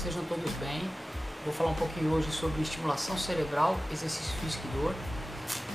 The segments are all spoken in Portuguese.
que estejam todos bem. Vou falar um pouquinho hoje sobre estimulação cerebral, exercício físico e dor.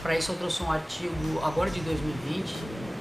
Para isso eu trouxe um artigo agora de 2020,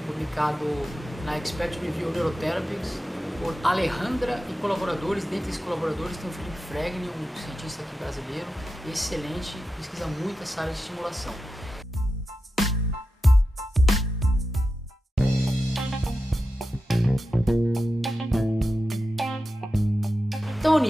publicado na Expert Review Neurotherapies, por Alejandra e colaboradores. Dentre esses colaboradores tem o Felipe Fregni, um cientista aqui brasileiro, excelente, pesquisa muito essa área de estimulação.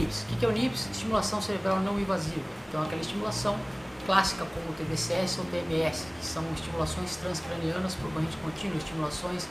NIPS. O que é o NIPS? Estimulação cerebral não invasiva. Então, aquela estimulação clássica como o TDCS ou TMS, que são estimulações transcranianas por corrente contínua, estimulações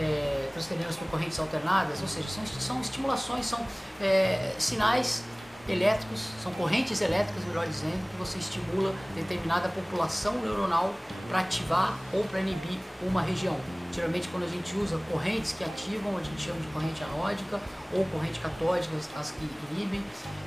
é, transcranianas por correntes alternadas, ou seja, são, são estimulações, são é, sinais elétricos, são correntes elétricas, melhor dizendo, que você estimula determinada população neuronal para ativar ou para inibir uma região. Geralmente quando a gente usa correntes que ativam, a gente chama de corrente anódica ou corrente catódica, as que inibem.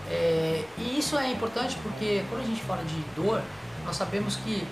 É, e isso é importante porque quando a gente fala de dor, nós sabemos que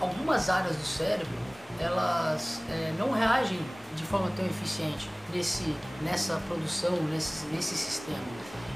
algumas áreas do cérebro elas é, não reagem de forma tão eficiente nesse, nessa produção, nesse, nesse sistema.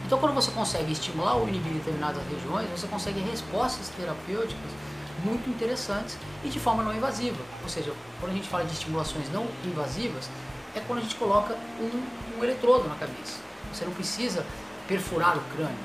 Então, quando você consegue estimular ou inibir determinadas regiões, você consegue respostas terapêuticas muito interessantes e de forma não invasiva. Ou seja, quando a gente fala de estimulações não invasivas, é quando a gente coloca um, um eletrodo na cabeça. Você não precisa perfurar o crânio.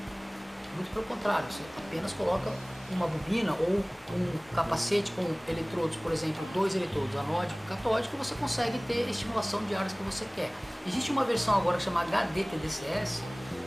Muito pelo contrário, você apenas coloca uma bobina ou um capacete com eletrodos, por exemplo, dois eletrodos, anódico e catódico, você consegue ter estimulação de áreas que você quer. Existe uma versão agora que chama HDTDCS,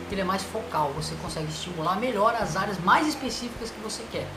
que ele é mais focal, você consegue estimular melhor as áreas mais específicas que você quer.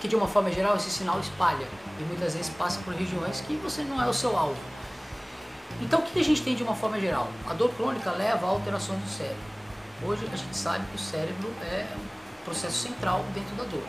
Que de uma forma geral esse sinal espalha e muitas vezes passa por regiões que você não é o seu alvo. Então o que a gente tem de uma forma geral? A dor crônica leva a alterações do cérebro. Hoje a gente sabe que o cérebro é um processo central dentro da dor.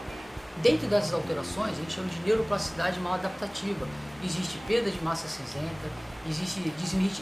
Dentro dessas alterações, a gente chama de neuroplasticidade mal adaptativa. Existe perda de massa cinzenta, existe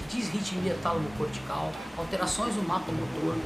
disritmia tálamo-cortical, alterações no mapa motor.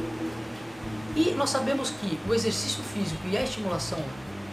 E nós sabemos que o exercício físico e a estimulação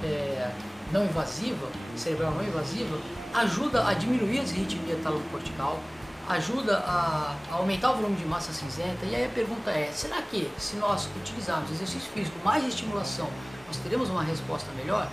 é, não invasiva, cerebral não invasiva, ajuda a diminuir a disritmia tálamo-cortical, ajuda a, a, aumentar o volume de massa cinzenta. E aí a pergunta é: será que se nós utilizarmos exercício físico mais estimulação, nós teremos uma resposta melhor?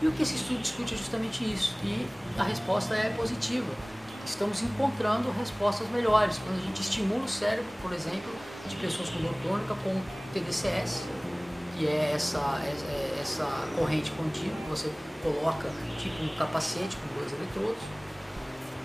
E o que esse estudo discute é justamente isso. E a resposta é positiva. Estamos encontrando respostas melhores quando a gente estimula o cérebro, por exemplo, de pessoas com dor crônica com TDCS, que é essa, é, essa corrente contínua que você coloca tipo um capacete com dois eletrodos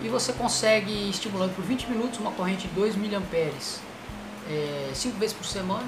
e você consegue, estimulando por 20 minutos, uma corrente de 2 mA, 5 vezes por semana.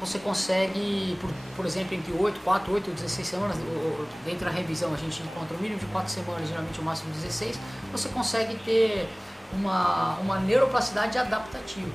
Você consegue, por, por exemplo, entre 8, 4, 8 ou 16 semanas, dentro da revisão a gente encontra um mínimo de 4 semanas, geralmente o máximo 16, você consegue ter uma, uma neuroplasticidade adaptativa.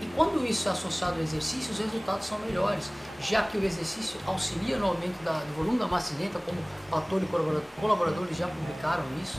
E quando isso é associado ao exercício, os resultados são melhores, já que o exercício auxilia no aumento da, do volume da massa cinzenta, como Pator e colaboradores já publicaram isso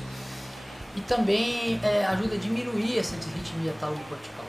e também é, ajuda a diminuir essa disritmia tálamo-cortical.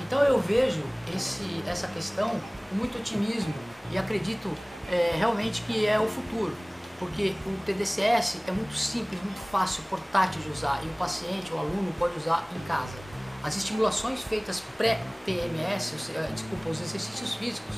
Então eu vejo esse, essa questão com muito otimismo e acredito é, realmente que é o futuro, porque o TDCS é muito simples, muito fácil, portátil de usar e o paciente, o aluno pode usar em casa. As estimulações feitas pré-TMS, desculpa, os exercícios físicos,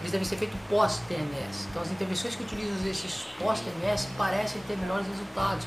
eles devem ser feitos pós-TMS. Então as intervenções que utilizam os exercícios pós-TMS parecem ter melhores resultados,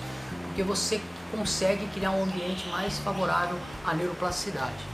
porque você consegue criar um ambiente mais favorável à neuroplasticidade.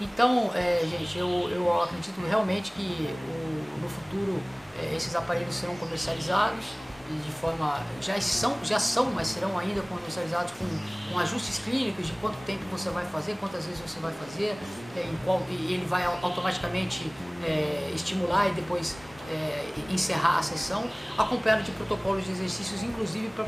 Então, é, gente, eu, eu acredito realmente que o, no futuro é, esses aparelhos serão comercializados e de forma já são já são mas serão ainda comercializados com, com ajustes clínicos de quanto tempo você vai fazer quantas vezes você vai fazer é, em qual e ele vai automaticamente é, estimular e depois é, encerrar a sessão acompanhado de protocolos de exercícios inclusive para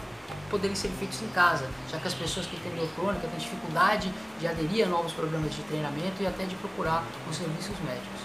poderem ser feitos em casa, já que as pessoas que têm dor crônica têm dificuldade de aderir a novos programas de treinamento e até de procurar os serviços médicos.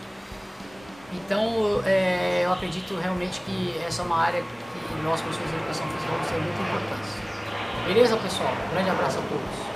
Então, é, eu acredito realmente que essa é uma área que nós, professores de educação física, vamos ter muita importância. Beleza, pessoal? Um grande abraço a todos.